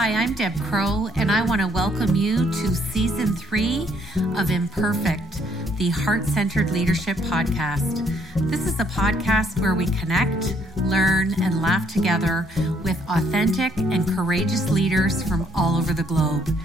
Hi, I'm Deb Crowe, and I want to welcome you to season three of Imperfect, the Heart Centered Leadership Podcast. This is a podcast where we connect, learn, and laugh together with authentic and courageous leaders from all over the globe.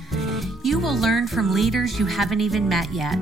You will learn from leaders you haven't even met yet.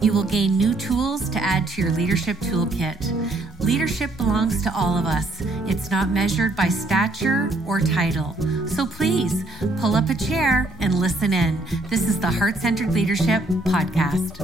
You will gain new tools to add to your leadership toolkit. Leadership belongs to all of us. It's not measured by stature or title. So please pull up a chair and listen in. This is the Heart Centered Leadership Podcast.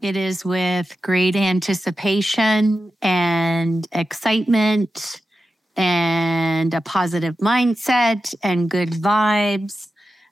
It is with great anticipation and excitement and a positive mindset and good vibes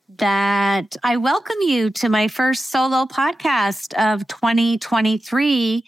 that I welcome you to my first solo podcast of 2023.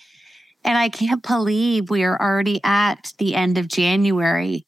And I can't believe we are already at the end of January.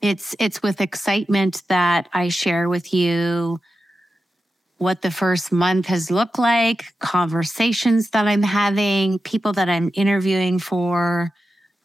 It's, it's with excitement that I share with you what the first month has looked like, conversations that I'm having, people that I'm interviewing for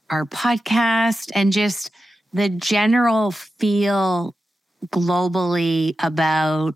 our podcast, and just the general feel globally about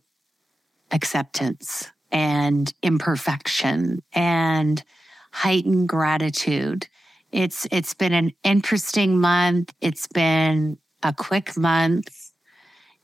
acceptance and imperfection and heightened gratitude. It's it's been an interesting month. It's been a quick month.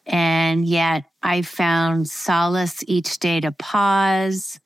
And yet I found solace each day to pause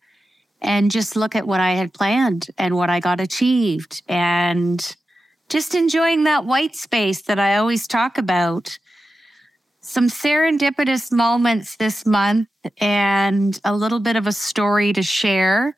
and just look at what I had planned and what I got achieved and just enjoying that white space that I always talk about some serendipitous moments this month and a little bit of a story to share.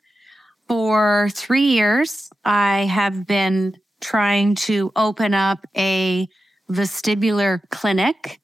For three years, I have been trying to open up a vestibular clinic,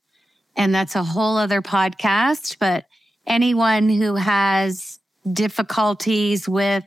and that's a whole other podcast. But anyone who has difficulties with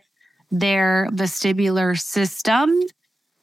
their vestibular system,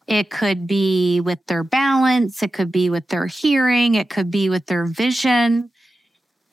it could be with their balance. It could be with their hearing. It could be with their vision.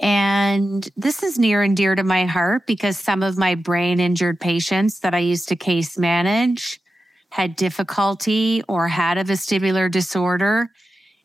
And this is near and dear to my heart because some of my brain injured patients that I used to case manage had difficulty or had a vestibular disorder.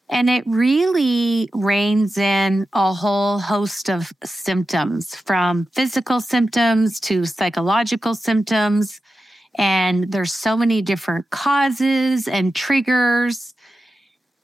And it really reins in a whole host of symptoms from physical symptoms to psychological symptoms and there's so many different causes and triggers.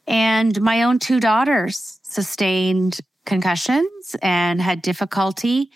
And my own two daughters sustained concussions and had difficulty.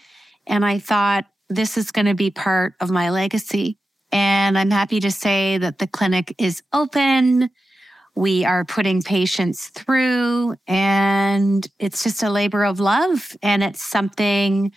And I thought, this is going to be part of my legacy. And I'm happy to say that the clinic is open. We are putting patients through, and it's just a labor of love. And it's something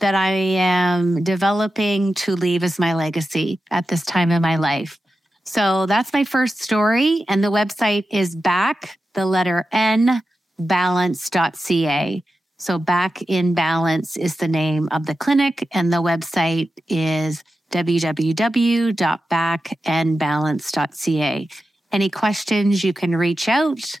that I am developing to leave as my legacy at this time in my life. So that's my first story. And the website is back, the letter N, balance.ca. So back in balance is the name of the clinic and the website is www.backnbalance.ca. Any questions you can reach out,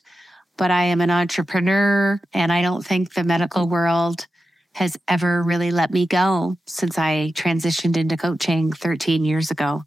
but I am an entrepreneur and I don't think the medical world has ever really let me go since I transitioned into coaching 13 years ago.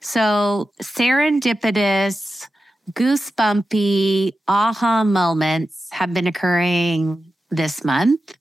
So serendipitous, goosebumpy aha moments have been occurring this month.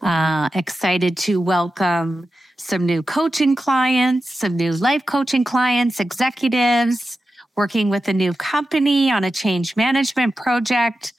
Uh, excited to welcome some new coaching clients, some new life coaching clients, executives, working with a new company on a change management project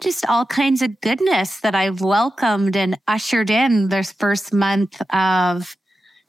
just all kinds of goodness that I've welcomed and ushered in this first month of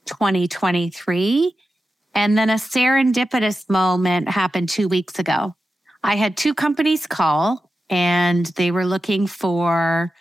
2023. And then a serendipitous moment happened two weeks ago. I had two companies call and they were looking for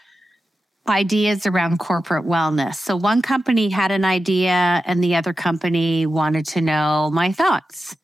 ideas around corporate wellness. So one company had an idea and the other company wanted to know my thoughts.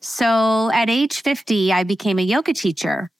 So at age 50, I became a yoga teacher.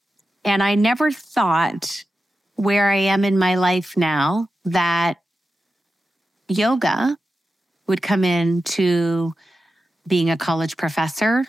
And I never thought where I am in my life now that yoga would come into being a college professor,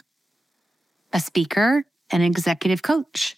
a speaker, an executive coach.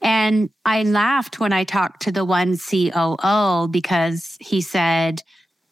And I laughed when I talked to the one COO because he said,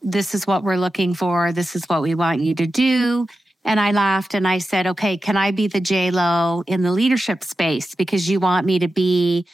This is what we're looking for. This is what we want you to do. And I laughed and I said, okay, can I be the J Lo in the leadership space? Because you want me to be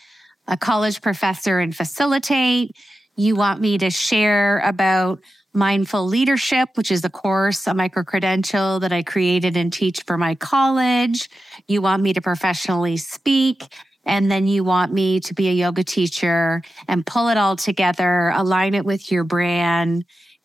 a college professor and facilitate. You want me to share about mindful leadership, which is a course, a micro credential that I created and teach for my college. You want me to professionally speak. And then you want me to be a yoga teacher and pull it all together, align it with your brand.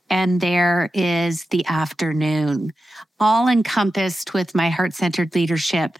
And there is the afternoon, all encompassed with my heart centered leadership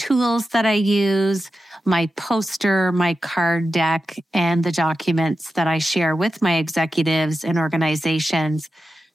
tools that I use, my poster, my card deck, and the documents that I share with my executives and organizations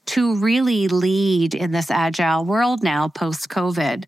to really lead in this agile world now post COVID.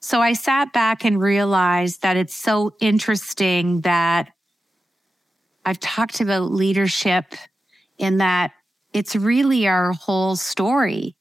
So I sat back and realized that it's so interesting that I've talked about leadership in that it's really our whole story.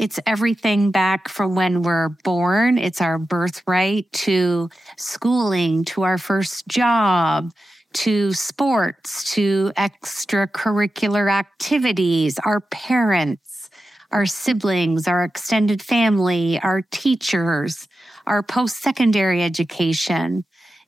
It's everything back from when we're born. It's our birthright to schooling, to our first job, to sports, to extracurricular activities, our parents, our siblings, our extended family, our teachers, our post secondary education.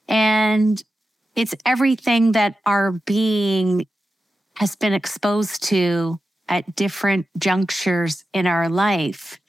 And it's everything that our being has been exposed to at different junctures in our life.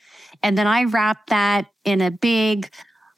And then I wrap that in a big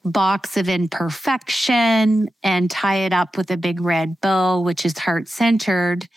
box of imperfection and tie it up with a big red bow, which is heart centered.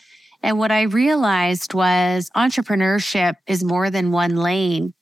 And what I realized was entrepreneurship is more than one lane.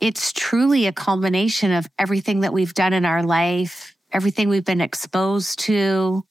It's truly a culmination of everything that we've done in our life, everything we've been exposed to.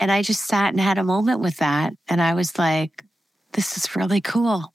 And I just sat and had a moment with that. And I was like, this is really cool.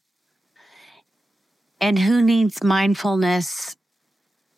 And who needs mindfulness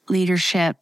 leadership?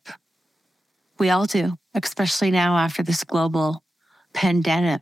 We all do, especially now after this global pandemic.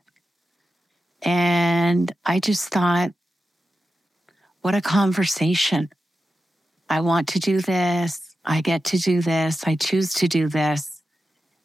And I just thought, what a conversation. I want to do this. I get to do this. I choose to do this.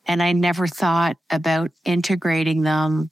And I never thought about integrating them.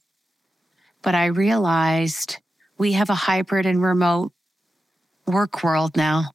But I realized we have a hybrid and remote work world now.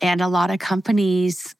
And a lot of companies,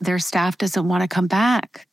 their staff doesn't want to come back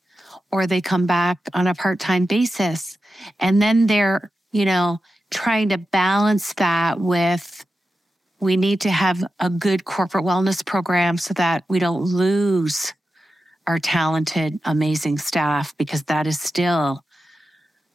or they come back on a part time basis. And then they're, you know, trying to balance that with we need to have a good corporate wellness program so that we don't lose our talented, amazing staff, because that is still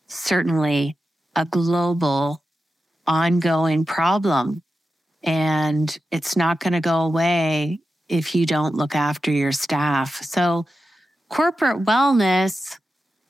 certainly a global ongoing problem. And it's not going to go away if you don't look after your staff. So, corporate wellness,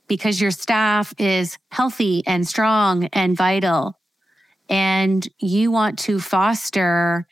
because your staff is healthy and strong and vital, and you want to foster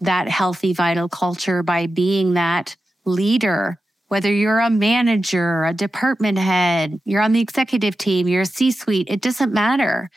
that healthy, vital culture by being that leader, whether you're a manager, a department head, you're on the executive team, you're a C suite, it doesn't matter.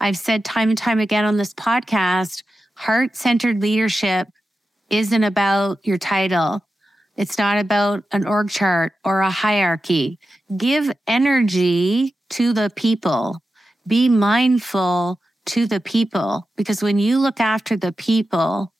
I've said time and time again on this podcast heart centered leadership isn't about your title. It's not about an org chart or a hierarchy. Give energy to the people. Be mindful to the people because when you look after the people,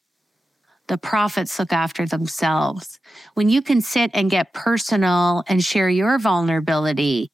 the profits look after themselves. When you can sit and get personal and share your vulnerability,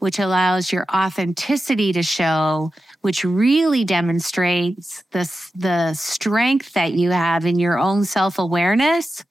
which allows your authenticity to show, which really demonstrates the, the strength that you have in your own self awareness.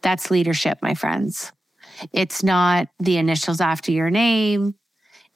That's leadership, my friends. It's not the initials after your name.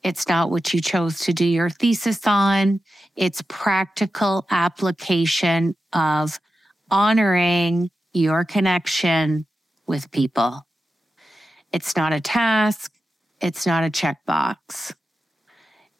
It's not what you chose to do your thesis on. It's practical application of honoring your connection with people. It's not a task. It's not a checkbox.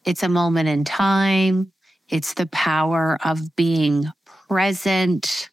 It's a moment in time. It's the power of being present,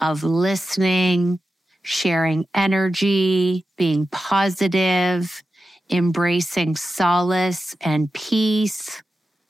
of listening, sharing energy, being positive, embracing solace and peace.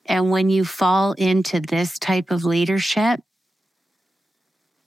And when you fall into this type of leadership,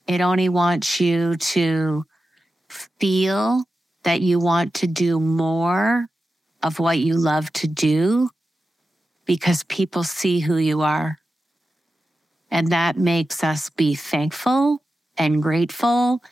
it only wants you to feel that you want to do more of what you love to do because people see who you are. And that makes us be thankful and grateful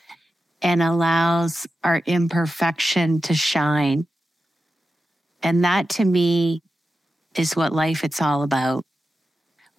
and allows our imperfection to shine. And that to me is what life it's all about.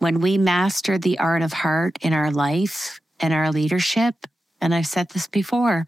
when we master the art of heart in our life and our leadership, and I've said this before,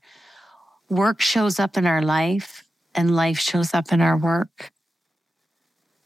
work shows up in our life and life shows up in our work.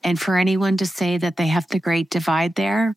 And for anyone to say that they have the great divide there,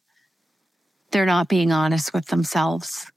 they're not being honest with themselves.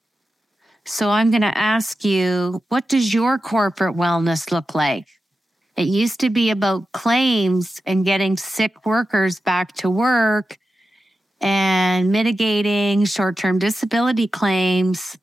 So I'm going to ask you, what does your corporate wellness look like? It used to be about claims and getting sick workers back to work and mitigating short term disability claims.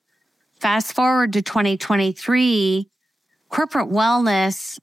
Fast forward to 2023, corporate wellness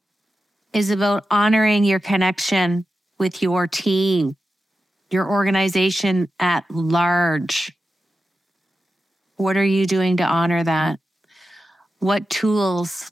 is about honoring your connection with your team, your organization at large. What are you doing to honor that? What tools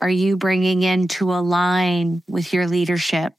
are you bringing in to align with your leadership?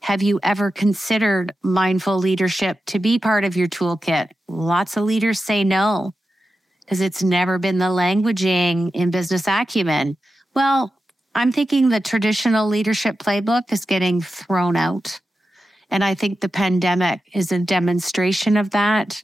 Have you ever considered mindful leadership to be part of your toolkit? Lots of leaders say no because it's never been the languaging in business acumen. Well, I'm thinking the traditional leadership playbook is getting thrown out. And I think the pandemic is a demonstration of that.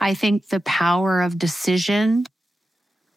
I think the power of decision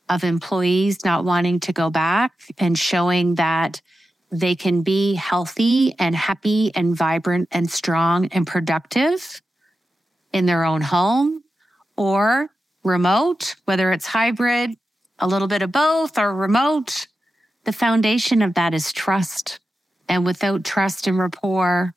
of employees not wanting to go back and showing that they can be healthy and happy and vibrant and strong and productive in their own home or remote, whether it's hybrid, a little bit of both or remote. The foundation of that is trust. And without trust and rapport,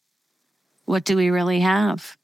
what do we really have?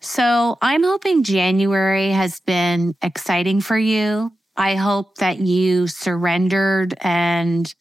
So I'm hoping January has been exciting for you. I hope that you surrendered and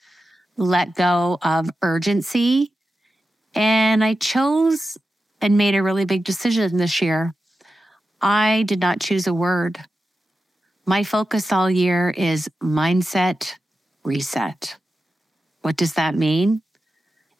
let go of urgency. And I chose and made a really big decision this year. I did not choose a word. My focus all year is mindset reset. What does that mean?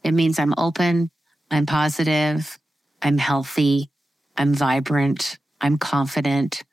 It means I'm open, I'm positive, I'm healthy, I'm vibrant, I'm confident,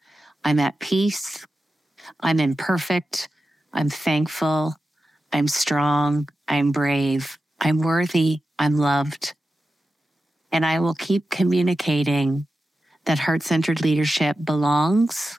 I'm at peace, I'm imperfect. I'm thankful. I'm strong. I'm brave. I'm worthy. I'm loved. And I will keep communicating that heart centered leadership belongs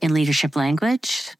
in leadership language.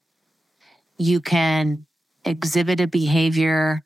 You can exhibit a behavior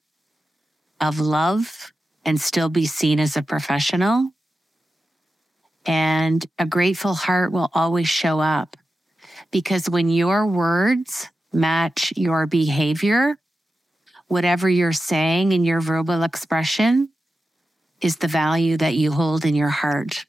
of love and still be seen as a professional. And a grateful heart will always show up because when your words match your behavior, whatever you're saying in your verbal expression is the value that you hold in your heart.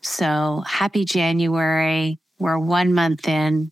So happy January. We're one month in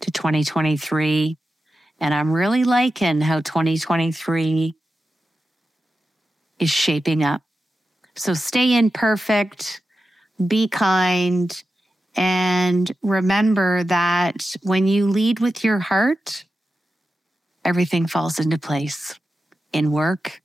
to 2023. And I'm really liking how 2023 is shaping up. So stay imperfect, be kind, and remember that when you lead with your heart, everything falls into place in work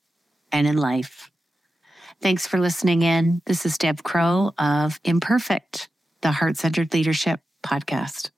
and in life. Thanks for listening in. This is Deb Crowe of Imperfect, the Heart Centered Leadership Podcast.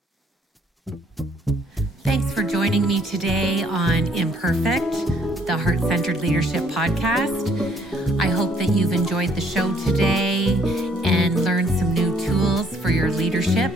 Thanks for joining me today on Imperfect, the Heart Centered Leadership Podcast. I hope that you've enjoyed the show today and learned some new tools for your leadership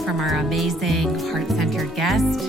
from our amazing heart centered guest.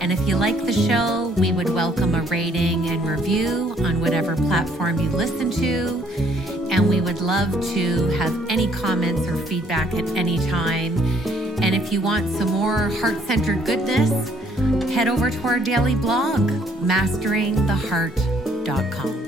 And if you like the show, we would welcome a rating and review on whatever platform you listen to. And we would love to have any comments or feedback at any time. And if you want some more heart centered goodness, head over to our daily blog, masteringtheheart.com.